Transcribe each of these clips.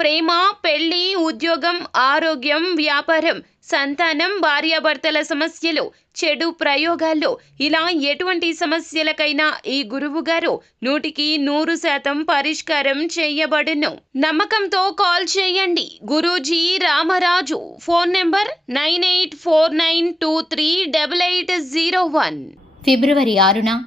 ప్రేమ పెళ్ళి ఉద్యోగం ఆరోగ్యం వ్యాపారం సంతానం భార్యాభర్తల సమస్యలు చెడు ప్రయోగాల్లో. ఇలా ఎటువంటి సమస్యలకైనా ఈ గురువు గారు నూటికి నూరు శాతం పరిష్కారం చేయబడును. నమ్మకంతో కాల్ చేయండి. Guruji Ramaraju. Phone number nine eight four nine two three double eight zero one. ఫిబ్రవరి ఆరున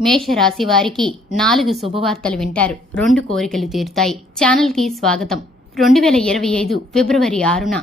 మేషరాశి వారికి నాలుగు శుభవార్తలు వింటారు. రెండు కోరికలు తీరుతాయి. ఛానల్కి స్వాగతం. రెండు వేల ఇరవై ఐదు ఫిబ్రవరి ఆరున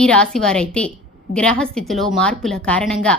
ఈ రాశివారైతే గ్రహస్థితిలో మార్పుల కారణంగా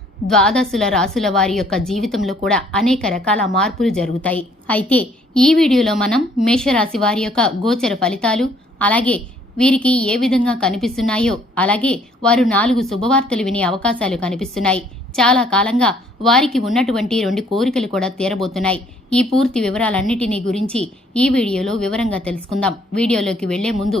ద్వాదశుల రాసుల వారి యొక్క జీవితంలో కూడా అనేక రకాల మార్పులు జరుగుతాయి. అయితే ఈ వీడియోలో మనం మేషరాశి వారి యొక్క గోచర ఫలితాలు అలాగే వీరికి ఏ విధంగా కనిపిస్తున్నాయో అలాగే వారు నాలుగు శుభవార్తలు వినే అవకాశాలు కనిపిస్తున్నాయి. చాలా కాలంగా వారికి ఉన్నటువంటి రెండు కోరికలు కూడా తీరబోతున్నాయి. ఈ పూర్తి వివరాలన్నిటినీ గురించి ఈ వీడియోలో వివరంగా తెలుసుకుందాం. వీడియోలోకి వెళ్ళే ముందు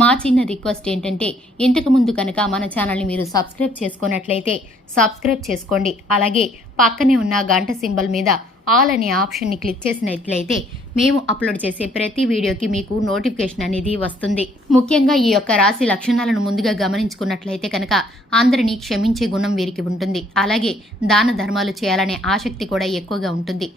మా చిన్న రిక్వెస్ట్ ఏంటంటే ఇంతకు ముందు కనుక మన ఛానల్ని మీరు సబ్స్క్రైబ్ చేసుకున్నట్లయితే సబ్స్క్రైబ్ చేసుకోండి. అలాగే పక్కనే ఉన్న గంట సింబల్ మీద ఆల్ అనే ఆప్షన్ని క్లిక్ చేసినట్లయితే మేము అప్లోడ్ చేసే ప్రతి వీడియోకి మీకు నోటిఫికేషన్ అనేది వస్తుంది. ముఖ్యంగా ఈ యొక్క రాశి లక్షణాలను ముందుగా గమనించుకున్నట్లయితే కనుక అందరినీ క్షమించే గుణం వీరికి ఉంటుంది. అలాగే దాన ధర్మాలు చేయాలనే ఆసక్తి కూడా ఎక్కువగా ఉంటుంది.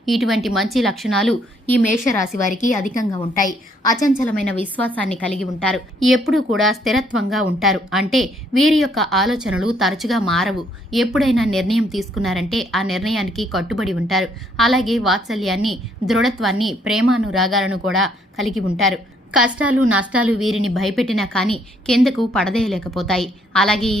ఇటువంటి మంచి లక్షణాలు ఈ మేషరాశి వారికి అధికంగా ఉంటాయి. అచంచలమైన విశ్వాసాన్ని కలిగి ఉంటారు. ఎప్పుడూ కూడా స్థిరత్వంగా ఉంటారు. అంటే వీరి యొక్క ఆలోచనలు తరచుగా మారవు. ఎప్పుడైనా నిర్ణయం తీసుకున్నారంటే ఆ నిర్ణయానికి కట్టుబడి ఉంటారు. అలాగే వాత్సల్యాన్ని దృఢత్వాన్ని ప్రేమానురాగాలను కూడా కలిగి ఉంటారు. కష్టాలు నష్టాలు వీరిని భయపెట్టినా కానీ కిందకు పడదేయలేకపోతాయి. అలాగే ఈ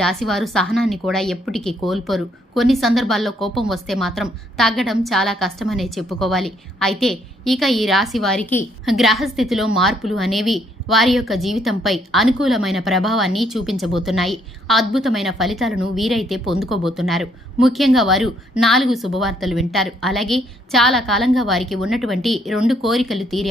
రాశివారు సహనాన్ని కూడా ఎప్పటికీ కోల్పోరు. కొన్ని సందర్భాల్లో కోపం వస్తే మాత్రం తగ్గడం చాలా కష్టమనే చెప్పుకోవాలి. అయితే ఇక ఈ రాశి వారికి గ్రహస్థితిలో మార్పులు అనేవి వారి యొక్క జీవితంపై అనుకూలమైన ప్రభావాన్ని చూపించబోతున్నాయి. అద్భుతమైన ఫలితాలను వీరైతే పొందుకోబోతున్నారు. ముఖ్యంగా వారు నాలుగు శుభవార్తలు వింటారు. అలాగే చాలా కాలంగా వారికి ఉన్నటువంటి రెండు కోరికలు తీరే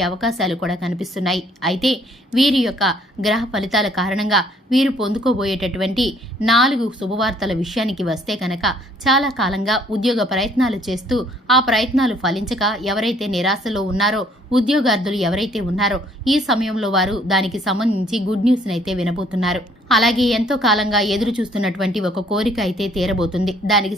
అవకాశాలు కూడా కనిపిస్తున్నాయి. అయితే వీరి యొక్క గ్రహ ఫలితాల కారణంగా వీరు పొందుకోబోయేటటువంటి నాలుగు శుభవార్తల విషయానికి వస్తే కనుక చాలా కాలంగా ఉద్యోగ ప్రయత్నాలు చేస్తూ ఆ ప్రయత్నాలు ఫలించక ఎవరైతే నిరాశలో ఉన్నారో ఉద్యోగార్థులు ఎవరైతే ఉన్నారో ఈ సమయంలో వారు దానికి సంబంధించి గుడ్ న్యూస్ అయితే వినబోతున్నారు. అలాగే ఎంతో కాలంగా ఎదురు చూస్తున్నటువంటి ఒక కోరిక అయితే తీరబోతుంది. దానికి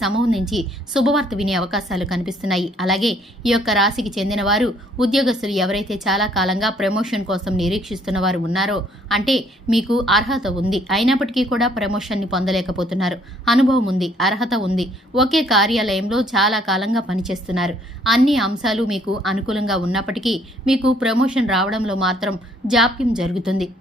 సంబంధించి శుభవార్త వినే అవకాశాలు కనిపిస్తున్నాయి. అలాగే ఈ యొక్క రాశికి చెందిన వారు ఉద్యోగస్తులు ఎవరైతే చాలా కాలంగా ప్రమోషన్ కోసం నిరీక్షిస్తున్న వారు ఉన్నారో అంటే మీకు అర్హత ఉంది. అయినప్పటికీ కూడా ప్రమోషన్ని పొందలేకపోతున్నారు. అనుభవం ఉంది అర్హత ఉంది. ఒకే కార్యాలయంలో చాలా కాలంగా పనిచేస్తున్నారు. అన్ని అంశాలు మీకు అనుకూలంగా ఉన్నప్పటికీ మీకు ప్రమోషన్ రావడంలో మాత్రం జాప్యం జరుగుతుంది.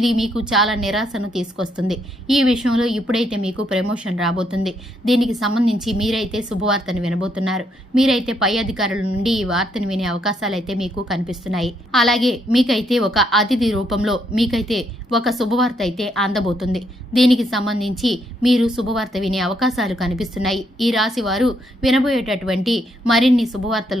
ఇది మీకు చాలా నిరాశను తీసుకొస్తుంది. ఈ విషయంలో ఇప్పుడైతే మీకు ప్రమోషన్ రాబోతుంది. దీనికి సంబంధించి మీరైతే శుభవార్తను వినబోతున్నారు. మీరైతే పై అధికారుల నుండి ఈ వార్తను వినే అవకాశాలు అయితే మీకు కనిపిస్తున్నాయి. అలాగే మీకైతే ఒక అతిథి రూపంలో మీకైతే ఒక శుభవార్త అయితే అందబోతుంది. దీనికి సంబంధించి మీరు శుభవార్త వినే అవకాశాలు కనిపిస్తున్నాయి. ఈ రాశి వారు వినబోయేటటువంటి మరిన్ని శుభవార్తల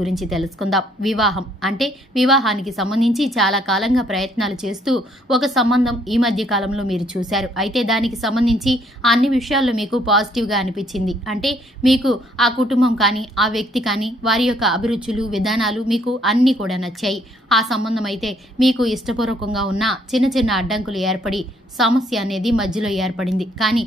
గురించి తెలుసుకుందాం. వివాహం అంటే వివాహానికి సంబంధించి చాలా కాలంగా ప్రయత్నాలు చేస్తూ ఒక సంబంధం ఈ మధ్య కాలంలో మీరు చూశారు. అయితే దానికి సంబంధించి అన్ని విషయాల్లో మీకు పాజిటివ్గా అనిపించింది. అంటే మీకు ఆ కుటుంబం కానీ ఆ వ్యక్తి కానీ వారి యొక్క అభిరుచులు విధానాలు మీకు అన్నీ కూడా నచ్చాయి. ఆ సంబంధం అయితే మీకు ఇష్టపూర్వకంగా ఉన్న చిన్న చిన్న అడ్డంకులు ఏర్పడి సమస్య అనేది మధ్యలో ఏర్పడింది. కానీ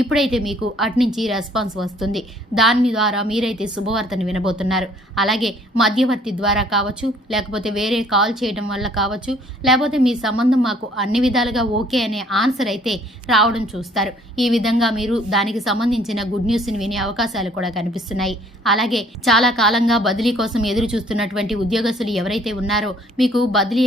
ఇప్పుడైతే మీకు అట్నుంచి రెస్పాన్స్ వస్తుంది. దాని ద్వారా మీరైతే శుభవార్తను వినబోతున్నారు. అలాగే మధ్యవర్తి ద్వారా కావచ్చు లేకపోతే వేరే కాల్ చేయడం వల్ల కావచ్చు లేకపోతే మీ సంబంధం మాకు అన్ని విధాలుగా ఓకే అనే ఆన్సర్ అయితే రావడం చూస్తారు. ఈ విధంగా మీరు దానికి సంబంధించిన గుడ్ న్యూస్ని వినే అవకాశాలు కూడా కనిపిస్తున్నాయి. అలాగే చాలా కాలంగా బదిలీ కోసం ఎదురు చూస్తున్నటువంటి ఉద్యోగస్తులు ఎవరైతే ఉన్నారో మీకు బదిలీ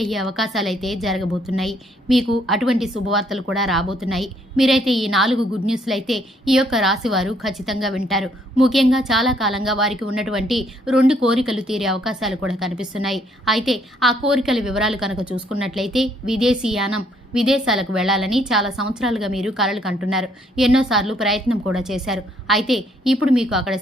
అయ్యే అవకాశాలు అయితే జరగబోతున్నాయి. మీకు అటువంటి శుభవార్తలు కూడా రాబోతున్నాయి. మీరైతే ఈ నాలుగు గుడ్ న్యూస్లు అయితే ఈ యొక్క రాశి వారు ఖచ్చితంగా వింటారు. ముఖ్యంగా చాలా కాలంగా వారికి ఉన్నటువంటి రెండు కోరికలు తీరే అవకాశాలు కూడా కనిపిస్తున్నాయి. అయితే ఆ కోరికల వివరాలు కనుక చూసుకున్నట్లయితే విదేశీయానం విదేశాలకు వెళ్ళాలని చాలా సంవత్సరాలుగా మీరు కలలు కంటున్నారు. ఎన్నోసార్లు ప్రయత్నం కూడా చేశారు. అయితే ఇప్పుడు మీకు అక్కడ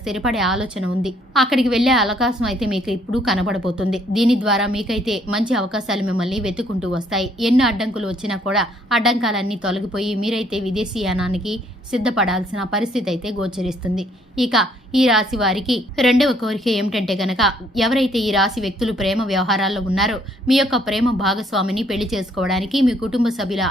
స్థిరపడే ఆలోచన ఉంది. అక్కడికి వెళ్ళే అవకాశం అయితే మీకు ఇప్పుడు కనబడబోతుంది. దీని ద్వారా మీకైతే మంచి అవకాశాలు మిమ్మల్ని వెతుకుంటూ వస్తాయి. ఎన్నో అడ్డంకులు వచ్చినా కూడా అడ్డంకాలన్నీ తొలగిపోయి మీరైతే విదేశీయానానికి సిద్ధపడాల్సిన పరిస్థితి అయితే గోచరిస్తుంది. ఇక ఈ రాశి వారికి రెండవ కోరిక ఏమిటంటే గనక ఎవరైతే ఈ రాశి వ్యక్తులు ప్రేమ వ్యవహారాల్లో ఉన్నారో మీ యొక్క ప్రేమ భాగస్వామిని పెళ్ళి చేసుకోవడానికి మీ కుటుంబ సభ్యుల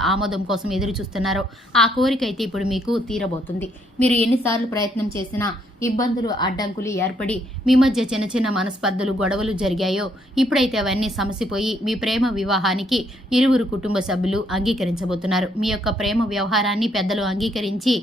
ఆమోదం కోసం ఎదురు చూస్తున్నారో ఆ కోరిక అయితే ఇప్పుడు మీకు తీరబోతుంది. మీరు ఎన్నిసార్లు ప్రయత్నం చేసినా ఇబ్బందులు అడ్డంకులు ఏర్పడి మీ మధ్య చిన్న చిన్న మనస్పర్ధలు గొడవలు జరిగాయో ఇప్పుడైతే అవన్నీ సమసిపోయి మీ ప్రేమ వివాహానికి ఇరువురు కుటుంబ సభ్యులు అంగీకరించబోతున్నారు. మీ యొక్క ప్రేమ వ్యవహారాన్ని పెద్దలు అంగీకరించి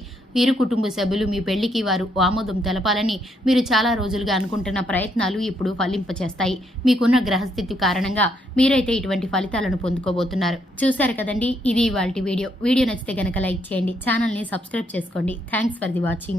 ఇరు కుటుంబ సభ్యులు మీ పెళ్ళికి వారు ఆమోదం తెలపాలని మీరు చాలా రోజులుగా అనుకుంటున్న ప్రయత్నాలు ఇప్పుడు ఫలింపచేస్తాయి. మీకున్న గ్రహస్థితి కారణంగా మీరైతే ఇటువంటి ఫలితాలను పొందుకోబోతున్నారు. చూశారు కదండి ఇది ఇవాళ వీడియో. వీడియో నచ్చితే గనక లైక్ చేయండి ఛానల్ని సబ్స్క్రైబ్ చేసుకోండి. Thanks for the watching.